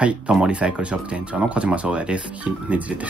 はい、どうもリサイクルショップ店長の小島翔也です。ひねじれてる。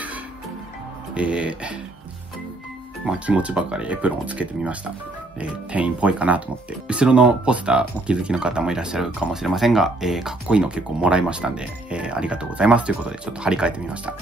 えー、まあ気持ちばかりエプロンをつけてみました。えー、店員っぽいかなと思って。後ろのポスターお気づきの方もいらっしゃるかもしれませんが、えー、かっこいいの結構もらいましたんで、えー、ありがとうございますということでちょっと張り替えてみました。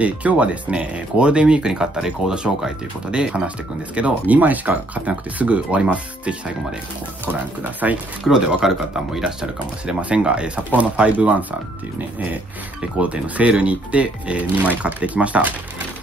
で、今日はですね、ゴールデンウィークに買ったレコード紹介ということで話していくんですけど、2枚しか買ってなくてすぐ終わります。ぜひ最後までご覧ください。袋でわかる方もいらっしゃるかもしれませんが、え、札幌の51さんっていうね、え、レコード店のセールに行って、え、2枚買ってきました。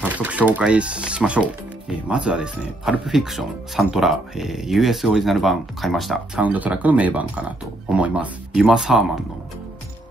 早速紹介しましょう。え、まずはですね、パルプフィクションサントラ、え、US オリジナル版買いました。サウンドトラックの名盤かなと思います。ユマ・サーマンの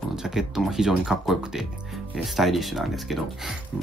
このジャケットも非常にかっこよくて、スタイリッシュなんですけど、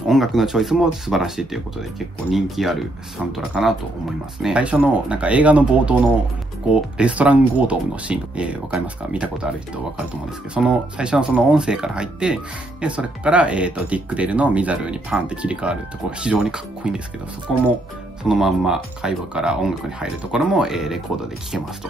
音楽のチョイスも素晴らしいということで結構人気あるサントラかなと思いますね。最初のなんか映画の冒頭のこうレストラン強盗のシーン、えー、わかりますか見たことある人わかると思うんですけど、その最初のその音声から入って、でそれから、えっ、ー、と、ディック・デルのミザルにパンって切り替わるところが非常にかっこいいんですけど、そこもそのまんま会話から音楽に入るところも、えー、レコードで聴けますと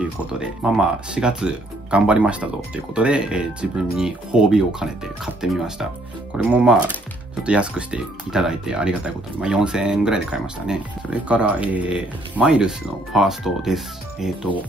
いうことで、まあまあ4月頑張りましたぞっていうことで、えー、自分に褒美を兼ねて買ってみました。これもまあ、ちょっと安くしていただいてありがたいことに、まあ、4000円ぐらいで買いましたね。それから、えー、マイルスのファーストです。えっ、ー、と、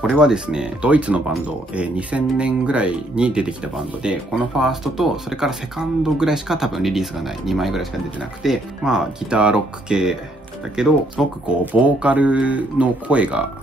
これはですね、ドイツのバンド、えー、2000年ぐらいに出てきたバンドで、このファーストと、それからセカンドぐらいしか多分リリースがない、2枚ぐらいしか出てなくて、まあ、ギターロック系だけど、すごくこう、ボーカルの声が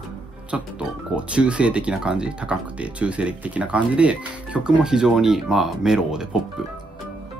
ちょっとこう中性的な感じ高くて中性的な感じで曲も非常にまあメローでポップ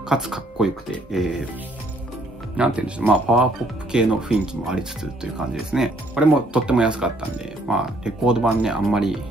かつかっこよくて、えー、なんて言うんでしょう、まあ、パワーポップ系の雰囲気もありつつという感じですね。これもとっても安かったんで、まあ、レコード版ね、あんまり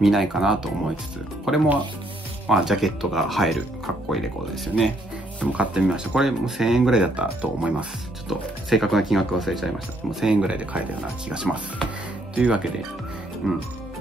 見ないかなと思いつつ、これも、まあ、ジャケットが入るかっこいいレコードですよね。でも買ってみました。これも1000円ぐらいだったと思います。ちょっと正確な金額忘れちゃいました。でも1000円ぐらいで買えたような気がします。というわけで、うん。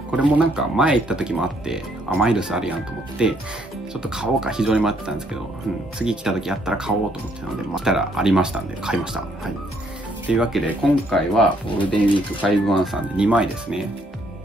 これもなんか前行った時もあって、あ、マイルスあるやんと思って、ちょっと買おうか非常に待ってたんですけど、うん、次来た時あったら買おうと思ってたので、またらありましたんで買いました。はい。というわけで、今回はゴールデンウィーク51さんで2枚ですね。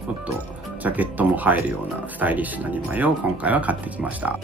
ちょっとジャケットも入るようなスタイリッシュな2枚を今回は買ってきました。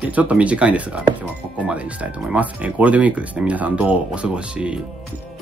で、ちょっと短いんですが、今日はここまでにしたいと思います。えー、ゴールデンウィークですね、皆さんどうお過ごし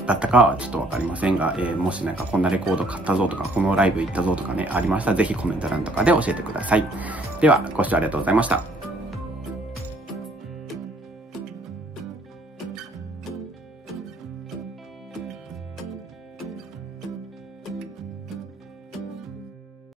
だったかはちょっとわかりませんが、えー、もしなんかこんなレコード買ったぞとか、このライブ行ったぞとかね、ありましたらぜひコメント欄とかで教えてください。では、ご視聴ありがとうございました。